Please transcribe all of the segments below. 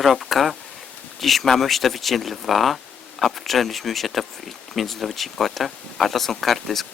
kropka. Dziś mamy światowicie lwa, a wczoraj się to w międzynarodowicie kota, a to są karty z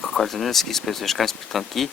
kolonelskie z mieszkań z pytonki.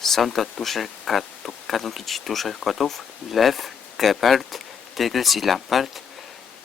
Są to duże gatu- gatunki dużych kotów. Lew, gepard, tygrys i lampart.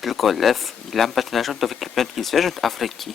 Tylko lew i lampart należą do wielkiej zwierząt Afryki.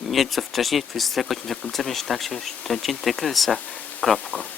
Nieco wcześniej, 29 końca miesiąca się ten dzień tygrysa. Kropko.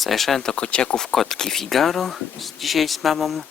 Zajrzałem do kociaków kotki Figaro dzisiaj z mamą.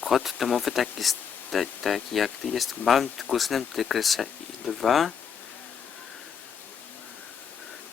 Kot domowy tak jest tak, taki jak jest małym kuzynem tygrysa i lwa.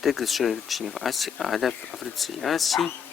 Tygrys żyje w Azji, ale w Afryce i Azji.